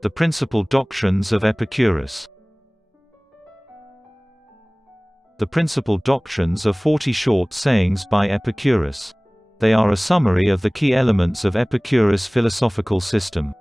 The Principal Doctrines of Epicurus The Principal Doctrines are 40 short sayings by Epicurus. They are a summary of the key elements of Epicurus' philosophical system.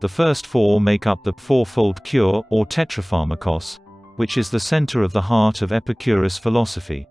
The first four make up the fourfold cure, or tetrapharmakos, which is the center of the heart of Epicurus philosophy.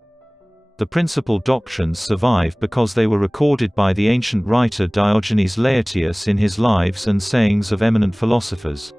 The principal doctrines survive because they were recorded by the ancient writer Diogenes Laertius in his Lives and Sayings of Eminent Philosophers.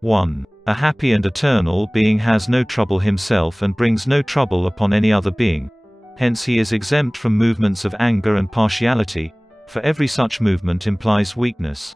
1. A happy and eternal being has no trouble himself and brings no trouble upon any other being. Hence he is exempt from movements of anger and partiality, for every such movement implies weakness.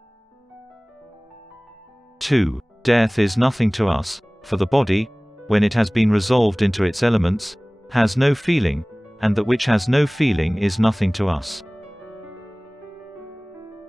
2. Death is nothing to us, for the body, when it has been resolved into its elements, has no feeling, and that which has no feeling is nothing to us.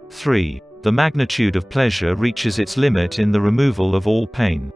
3. The magnitude of pleasure reaches its limit in the removal of all pain.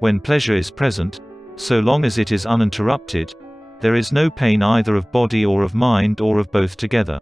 When pleasure is present, so long as it is uninterrupted, there is no pain either of body or of mind or of both together.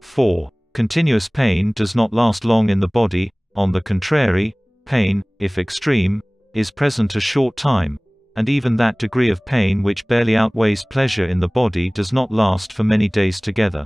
4. Continuous pain does not last long in the body, on the contrary, pain, if extreme, is present a short time, and even that degree of pain which barely outweighs pleasure in the body does not last for many days together.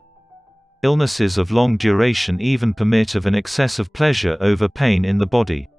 Illnesses of long duration even permit of an excess of pleasure over pain in the body.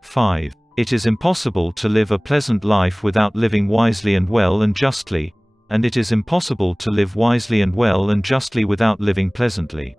5. It is impossible to live a pleasant life without living wisely and well and justly, and it is impossible to live wisely and well and justly without living pleasantly.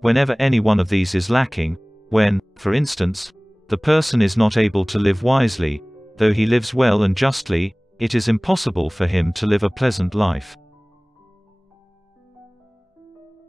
Whenever any one of these is lacking, when, for instance, the person is not able to live wisely, though he lives well and justly, it is impossible for him to live a pleasant life.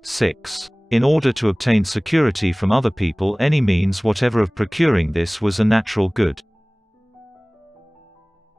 6. In order to obtain security from other people any means whatever of procuring this was a natural good.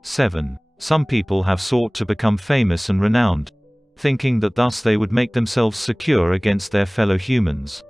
7. Some people have sought to become famous and renowned, thinking that thus they would make themselves secure against their fellow humans.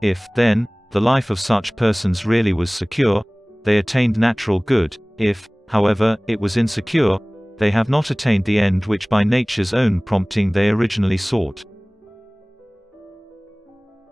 If, then, the life of such persons really was secure, they attained natural good, if, however, it was insecure, they have not attained the end which by nature's own prompting they originally sought.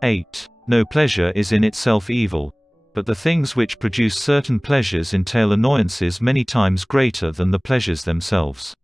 8. No pleasure is in itself evil, but the things which produce certain pleasures entail annoyances many times greater than the pleasures themselves.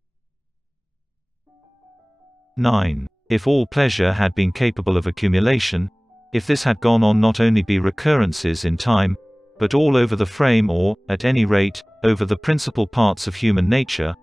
9. If all pleasure had been capable of accumulation, if this had gone on not only be recurrences in time, but all over the frame or, at any rate, over the principal parts of human nature,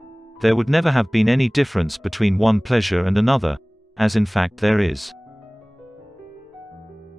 there would never have been any difference between one pleasure and another, as in fact there is.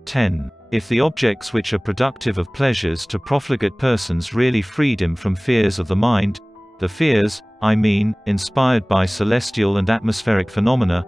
10. If the objects which are productive of pleasures to profligate persons really freed him from fears of the mind, the fears, I mean, inspired by celestial and atmospheric phenomena,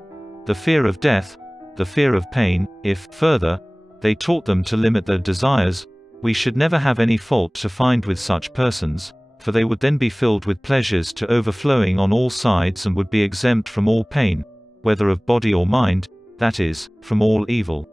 the fear of death, the fear of pain, if, further, they taught them to limit their desires, we should never have any fault to find with such persons, for they would then be filled with pleasures to overflowing on all sides and would be exempt from all pain, whether of body or mind, that is, from all evil.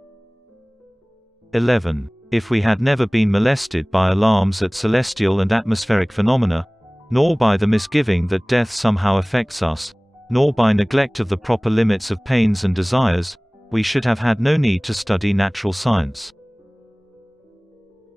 11. If we had never been molested by alarms at celestial and atmospheric phenomena, nor by the misgiving that death somehow affects us, nor by neglect of the proper limits of pains and desires, we should have had no need to study natural science.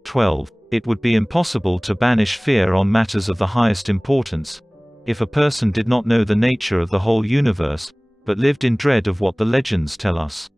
12. It would be impossible to banish fear on matters of the highest importance, if a person did not know the nature of the whole universe, but lived in dread of what the legends tell us.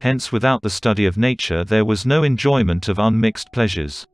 Hence without the study of nature there was no enjoyment of unmixed pleasures.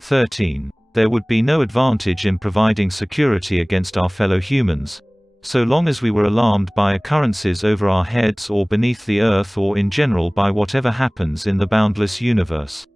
13. There would be no advantage in providing security against our fellow humans, so long as we were alarmed by occurrences over our heads or beneath the earth or in general by whatever happens in the boundless universe.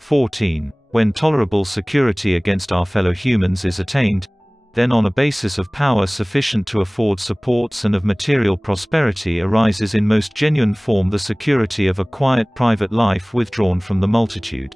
14. When tolerable security against our fellow humans is attained, then on a basis of power sufficient to afford supports and of material prosperity arises in most genuine form the security of a quiet private life withdrawn from the multitude.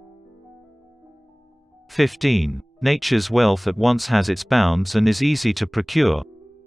15. Nature's wealth at once has its bounds and is easy to procure,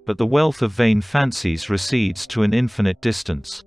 but the wealth of vain fancies recedes to an infinite distance.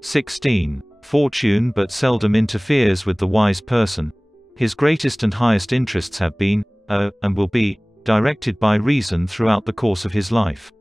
16. Fortune but seldom interferes with the wise person. His greatest and highest interests have been, er, and will be, directed by reason throughout the course of his life.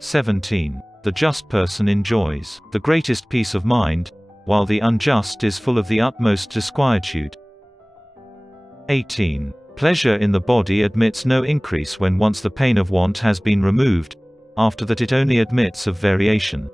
17. The just person enjoys the greatest peace of mind, while the unjust is full of the utmost disquietude. 18. Pleasure in the body admits no increase when once the pain of want has been removed, after that it only admits of variation.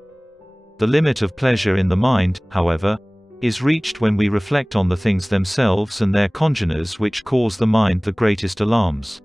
The limit of pleasure in the mind, however, is reached when we reflect on the things themselves and their congeners which cause the mind the greatest alarms.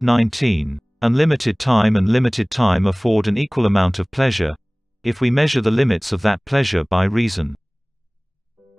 19. Unlimited time and limited time afford an equal amount of pleasure, if we measure the limits of that pleasure by reason.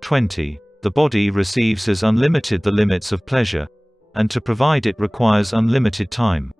20. The body receives as unlimited the limits of pleasure, and to provide it requires unlimited time.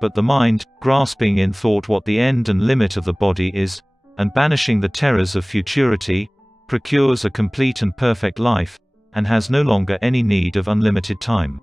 But the mind, grasping in thought what the end and limit of the body is, and banishing the terrors of futurity, procures a complete and perfect life, and has no longer any need of unlimited time.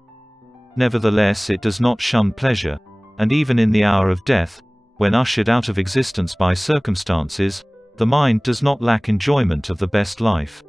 Nevertheless it does not shun pleasure, and even in the hour of death, when ushered out of existence by circumstances, the mind does not lack enjoyment of the best life.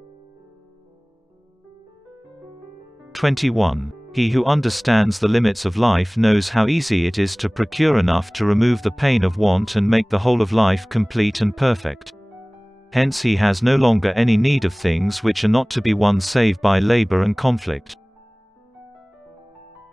21. He who understands the limits of life knows how easy it is to procure enough to remove the pain of want and make the whole of life complete and perfect. Hence he has no longer any need of things which are not to be won save by labor and conflict.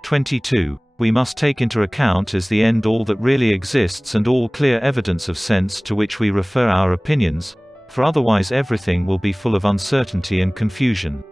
22. We must take into account as the end all that really exists and all clear evidence of sense to which we refer our opinions, for otherwise everything will be full of uncertainty and confusion.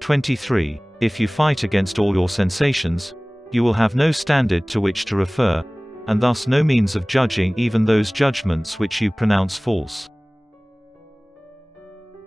23. If you fight against all your sensations, you will have no standard to which to refer, and thus no means of judging even those judgments which you pronounce false.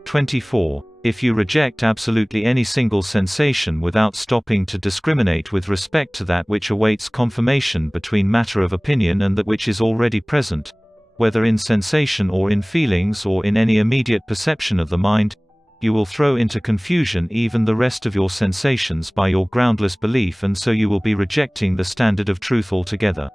24. If you reject absolutely any single sensation without stopping to discriminate with respect to that which awaits confirmation between matter of opinion and that which is already present, whether in sensation or in feelings or in any immediate perception of the mind, you will throw into confusion even the rest of your sensations by your groundless belief and so you will be rejecting the standard of truth altogether.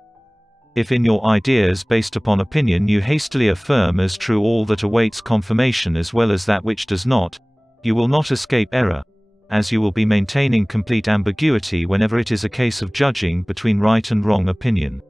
If in your ideas based upon opinion you hastily affirm as true all that awaits confirmation as well as that which does not, you will not escape error, as you will be maintaining complete ambiguity whenever it is a case of judging between right and wrong opinion.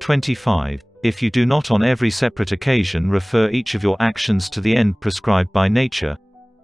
25. If you do not on every separate occasion refer each of your actions to the end prescribed by nature,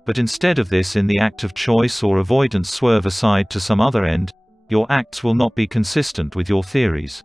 but instead of this in the act of choice or avoidance swerve aside to some other end, your acts will not be consistent with your theories.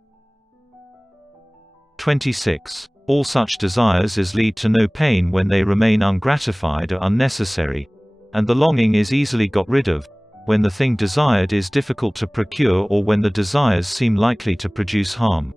26. All such desires as lead to no pain when they remain ungratified are unnecessary, and the longing is easily got rid of, when the thing desired is difficult to procure or when the desires seem likely to produce harm.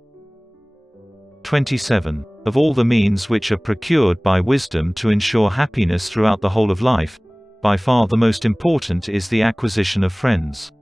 27. Of all the means which are procured by wisdom to ensure happiness throughout the whole of life, by far the most important is the acquisition of friends.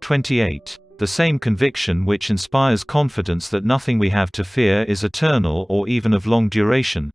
28. The same conviction which inspires confidence that nothing we have to fear is eternal or even of long duration,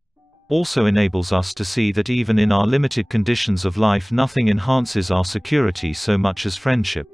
also enables us to see that even in our limited conditions of life nothing enhances our security so much as friendship.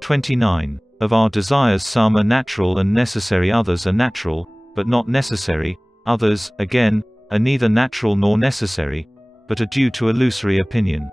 29. Of our desires some are natural and necessary others are natural, but not necessary, others, again, are neither natural nor necessary, but are due to illusory opinion.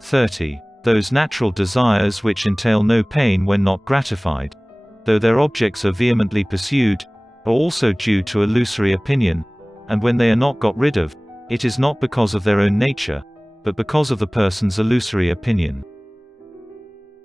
30 those natural desires which entail no pain when not gratified, though their objects are vehemently pursued, are also due to illusory opinion, and when they are not got rid of, it is not because of their own nature, but because of the person's illusory opinion.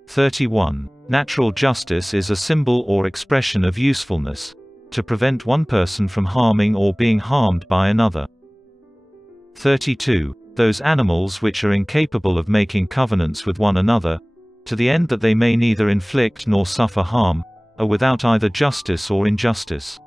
31. Natural justice is a symbol or expression of usefulness, to prevent one person from harming or being harmed by another. 32 those animals which are incapable of making covenants with one another, to the end that they may neither inflict nor suffer harm, are without either justice or injustice.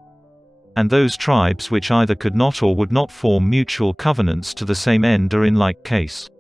And those tribes which either could not or would not form mutual covenants to the same end are in like case.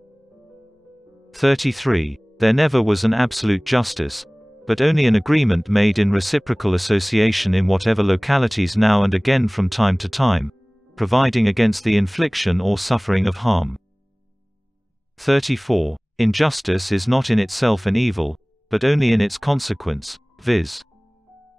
33. There never was an absolute justice, but only an agreement made in reciprocal association in whatever localities now and again from time to time, providing against the infliction or suffering of harm. 34. Injustice is not in itself an evil, but only in its consequence, viz.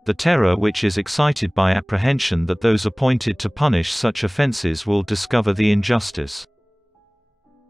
The terror which is excited by apprehension that those appointed to punish such offences will discover the injustice.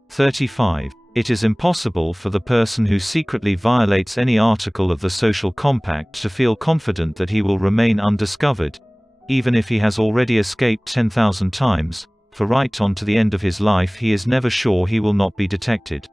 35. It is impossible for the person who secretly violates any article of the social compact to feel confident that he will remain undiscovered, even if he has already escaped 10,000 times, for right on to the end of his life he is never sure he will not be detected.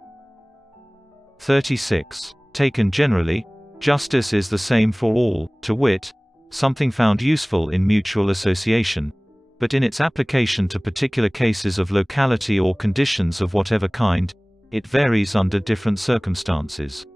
36. Taken generally, justice is the same for all, to wit, something found useful in mutual association, but in its application to particular cases of locality or conditions of whatever kind, it varies under different circumstances.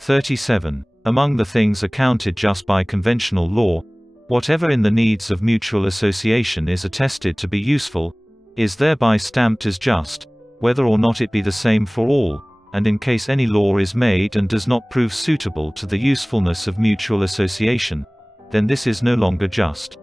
37. Among the things accounted just by conventional law, whatever in the needs of mutual association is attested to be useful, is thereby stamped as just, whether or not it be the same for all, and in case any law is made and does not prove suitable to the usefulness of mutual association, then this is no longer just.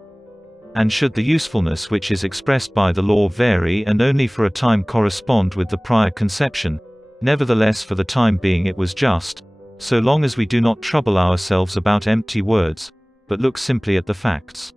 And should the usefulness which is expressed by the law vary and only for a time correspond with the prior conception, nevertheless for the time being it was just, so long as we do not trouble ourselves about empty words, but look simply at the facts.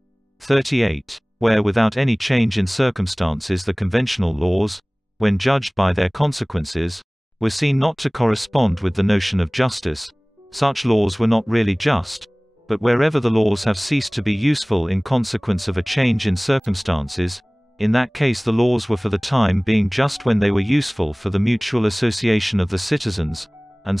38. Where without any change in circumstances the conventional laws, when judged by their consequences, were seen not to correspond with the notion of justice, such laws were not really just, but wherever the laws have ceased to be useful in consequence of a change in circumstances, in that case the laws were for the time being just when they were useful for the mutual association of the citizens, and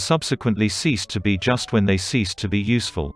subsequently ceased to be just when they ceased to be useful.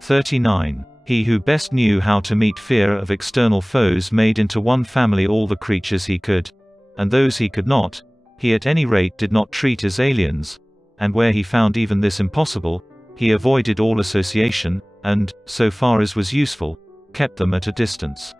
39. He who best knew how to meet fear of external foes made into one family all the creatures he could, and those he could not, he at any rate did not treat as aliens, and where he found even this impossible, he avoided all association, and, so far as was useful, kept them at a distance.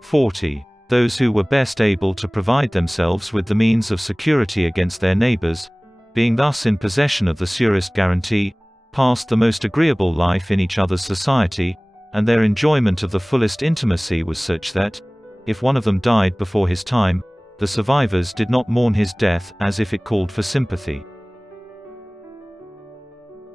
40. Those who were best able to provide themselves with the means of security against their neighbors, being thus in possession of the surest guarantee, passed the most agreeable life in each other's society, and their enjoyment of the fullest intimacy was such that, if one of them died before his time, the survivors did not mourn his death as if it called for sympathy.